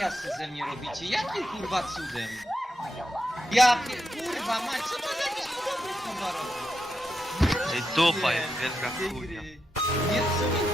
Zajazdy ze mnie robicie, jakim kurwa cudem? Ja pier... kurwa mać, co to za jakiś kurwa kurwa robi? Ej, dupa jest Nie, wielka gry. Nie rozumiem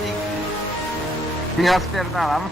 tej. Ja spierdalam.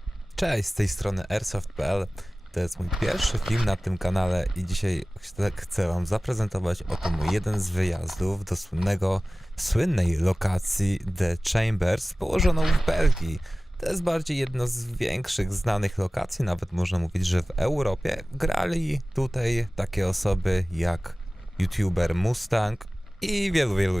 Cześć, z tej strony airsoft.pl. To jest mój pierwszy film na tym kanale i dzisiaj ch- chcę wam zaprezentować oto mój jeden z wyjazdów do słynnego, słynnej lokacji The Chambers położoną w Belgii. To jest bardziej jedno z większych znanych lokacji, nawet można mówić, że w Europie grali tutaj takie osoby jak youtuber Mustang i wielu, wielu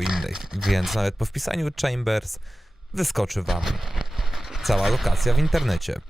innych, więc nawet po wpisaniu Chambers wyskoczy wam cała lokacja w internecie.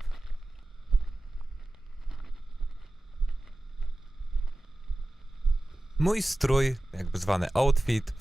Mój strój, jakby zwany outfit,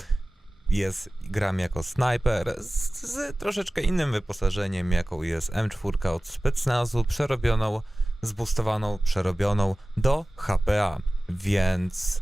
jest, gram jako sniper z, z troszeczkę innym wyposażeniem, jaką jest M4 od specnazu, przerobioną, zbustowaną, przerobioną do HPA, więc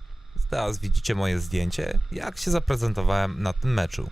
teraz widzicie moje zdjęcie, jak się zaprezentowałem na tym meczu.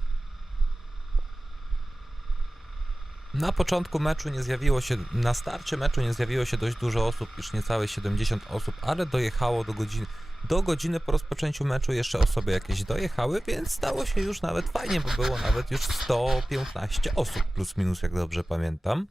Na początku meczu nie zjawiło się, na starcie meczu nie zjawiło się dość dużo osób, już niecałe 70 osób, ale dojechało do godziny, do godziny po rozpoczęciu meczu jeszcze osoby jakieś dojechały, więc stało się już nawet fajnie, bo było nawet już 115 osób plus minus, jak dobrze pamiętam.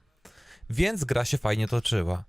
Więc gra się fajnie toczyła.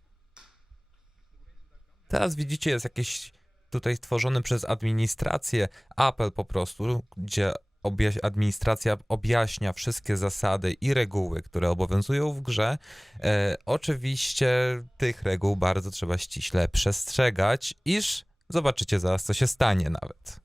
Teraz widzicie, jest jakiś tutaj tworzony przez administrację apel po prostu, gdzie objaś- administracja objaśnia wszystkie zasady i reguły, które obowiązują w grze. E, oczywiście tych reguł bardzo trzeba ściśle przestrzegać, iż zobaczycie zaraz, co się stanie nawet.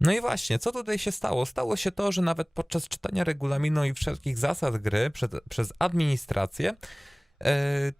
No i właśnie, co tutaj się stało? Stało się to, że nawet podczas czytania regulaminu i wszelkich zasad gry przez administrację,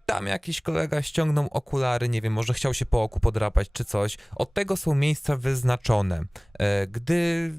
tam jakiś kolega ściągnął okulary, nie wiem, może chciał się po oku podrapać czy coś. Od tego są miejsca wyznaczone. E, gdy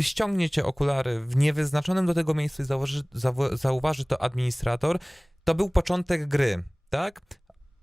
ściągniecie okulary w niewyznaczonym do tego miejscu i zauważy, zau- zauważy to administrator, to był początek gry, tak?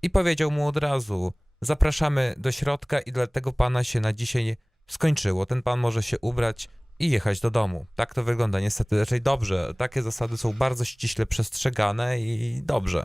I powiedział mu od razu, zapraszamy do środka i dlatego pana się na dzisiaj skończyło. Ten pan może się ubrać i jechać do domu. Tak to wygląda niestety raczej dobrze. Takie zasady są bardzo ściśle przestrzegane i dobrze.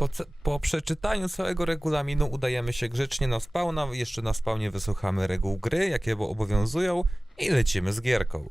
Po, po przeczytaniu całego regulaminu udajemy się grzecznie na spawna, jeszcze na spawnie wysłuchamy reguł gry, jakie obowiązują i lecimy z gierką.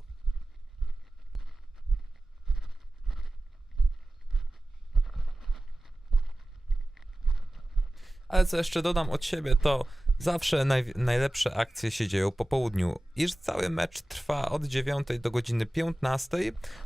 Ale co jeszcze dodam od siebie, to zawsze naj, najlepsze akcje się dzieją po południu, iż cały mecz trwa od 9 do godziny 15,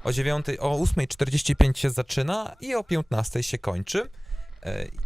o 9, o 8.45 się zaczyna i o 15 się kończy.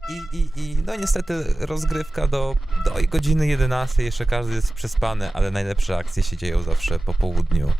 I, i, I no niestety rozgrywka do, do godziny 11, jeszcze każdy jest przespany, ale najlepsze akcje się dzieją zawsze po południu.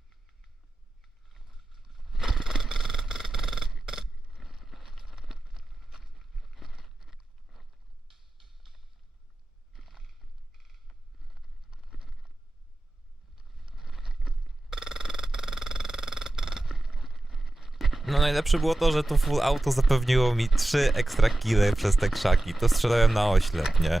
No najlepsze było to, że to full auto zapewniło mi trzy ekstra kile przez te krzaki. To strzelałem na oślep, nie?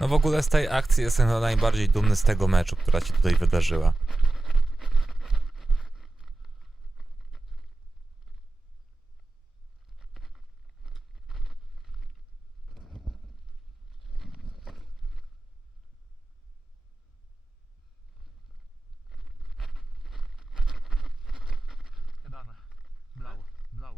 No w ogóle z tej akcji jestem najbardziej dumny z tego meczu, która się tutaj wydarzyła.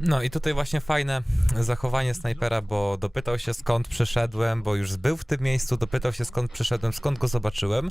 No i tutaj właśnie fajne zachowanie snajpera, bo dopytał się skąd przyszedłem, bo już był w tym miejscu, dopytał się skąd przyszedłem, skąd go zobaczyłem.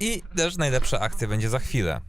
I też najlepsza akcja będzie za chwilę.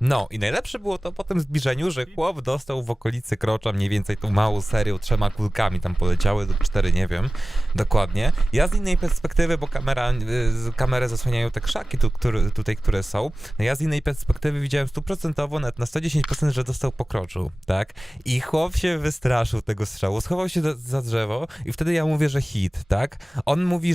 No i najlepsze było to po tym zbliżeniu, że chłop dostał w okolicy krocza mniej więcej tą małą serią, trzema kulkami tam poleciały, cztery, nie wiem dokładnie. Ja z innej perspektywy, bo kamera, y, kamerę zasłaniają te krzaki tu, które, tutaj, które są, no ja z innej perspektywy widziałem stuprocentowo, nawet na 110%, że dostał po kroczu, tak? I chłop się wystraszył tego strzału, schował się za, za drzewo i wtedy ja mówię, że hit, tak? On mówi,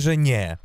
że nie.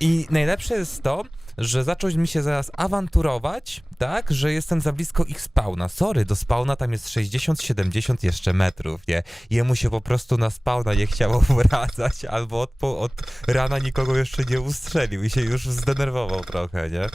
I najlepsze jest to, że zaczął mi się zaraz awanturować, tak, że jestem za blisko ich spawna. Sorry, do spawna tam jest 60-70 jeszcze metrów, nie? Jemu się po prostu na spawna nie chciało wracać, albo od, od rana nikogo jeszcze nie ustrzelił i się już zdenerwował trochę, nie?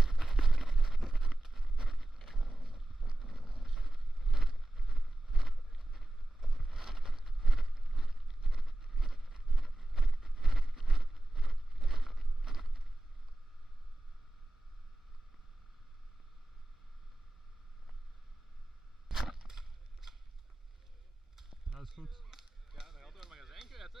Ja, dan hadden we een magazijn kwijt, hè?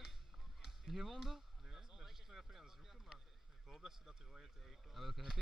Gevonden? Nee, ben juist nog even gaan zoeken, maar?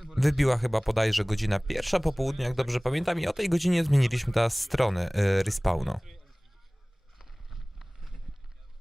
Borg? Wybiła chyba bodajże godzina pierwsza po południu, jak dobrze pamiętam, i o tej godzinie zmieniliśmy teraz strony y, respawnu.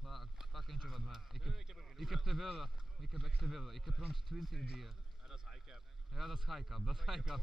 Maar pak eentje wat mij. Ik heb, ik heb te veel. eh. Ik heb echt te veel. Ik heb rond 20 die. eh. Ja, dat is high cap. Ja, dat is high cap. Dat is high cap.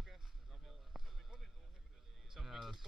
Ja, dat is-.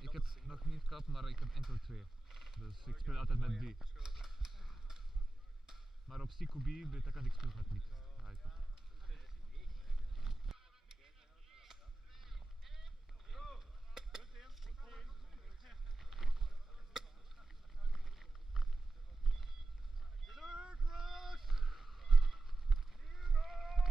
Ik, heb nog niet maar ik heb enkel twee. 6 spelat met die. Maar op 10 kubi ben je kan.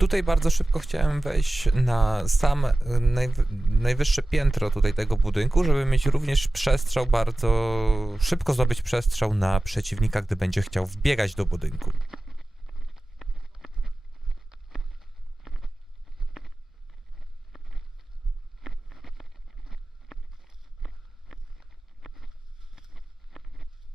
Tutaj bardzo szybko chciałem wejść na sam najwy- najwyższe piętro tutaj tego budynku, żeby mieć również przestrzał bardzo szybko zdobyć przestrzał na przeciwnika, gdy będzie chciał wbiegać do budynku.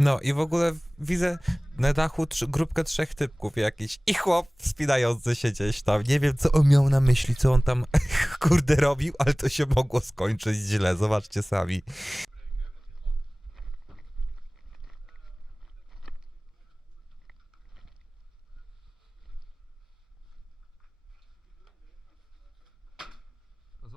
No i w ogóle widzę na dachu trzy, grupkę trzech typków jakiś i chłop wspinający się gdzieś tam. Nie wiem, co on miał na myśli, co on tam kurde robił, ale to się mogło skończyć źle, zobaczcie sami.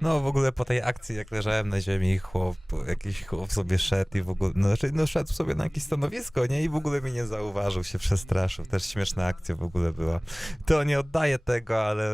No w ogóle po tej akcji, jak leżałem na ziemi, chłop, jakiś chłop sobie szedł i w ogóle, no, znaczy, no szedł sobie na jakieś stanowisko, nie? I w ogóle mnie nie zauważył, się przestraszył. Też śmieszna akcja w ogóle była. To nie oddaje tego, ale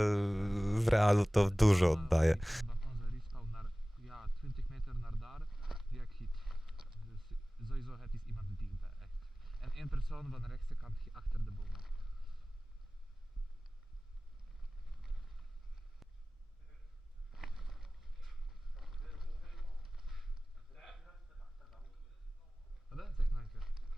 w realu to dużo oddaje.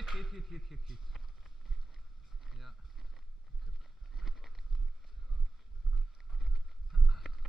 Hit, hit, hit, hit, hit, hit.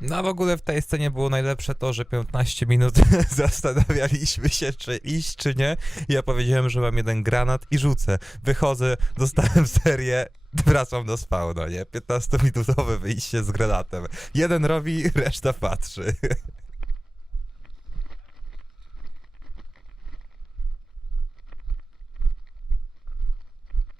No a w ogóle w tej scenie było najlepsze to, że 15 minut zastanawialiśmy się, czy iść, czy nie. Ja powiedziałem, że mam jeden granat i rzucę. Wychodzę, dostałem serię, wracam do spawna, nie? 15-minutowe wyjście z granatem. Jeden robi, reszta patrzy.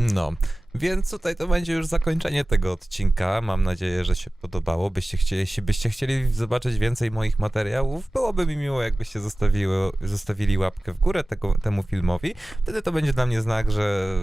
No, więc tutaj to będzie już zakończenie tego odcinka. Mam nadzieję, że się podobało. Byście chcieli, jeśli byście chcieli zobaczyć więcej moich materiałów, byłoby mi miło, jakbyście zostawiły, zostawili łapkę w górę tego, temu filmowi. Wtedy to będzie dla mnie znak, że,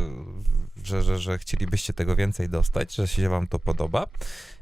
że, że, że chcielibyście tego więcej dostać, że się wam to podoba.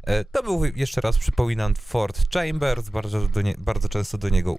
E, To był jeszcze raz, przypominam, Fort Chambers. Bardzo, do nie, bardzo często do niego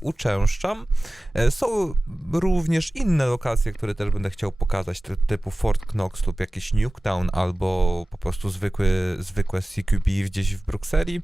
uczęszczam. E, Są również inne lokacje, które też będę chciał pokazać, ty- typu Fort Knox lub jakiś Nuketown, albo po prostu zwykły, zwykłe CQB gdzieś w Brukseli.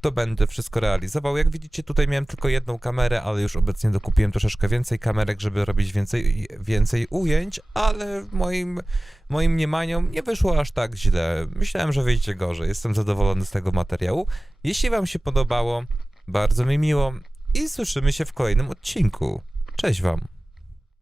To będę wszystko realizował. Jak widzicie, tutaj miałem tylko jedną kamerę, ale już obecnie dokupiłem troszeczkę więcej kamerek, żeby robić więcej, więcej ujęć, ale moim, moim mniemaniom nie wyszło aż tak źle. Myślałem, że wyjdzie gorzej. Jestem zadowolony z tego materiału. Jeśli wam się podobało, bardzo mi miło i słyszymy się w kolejnym odcinku. Cześć wam.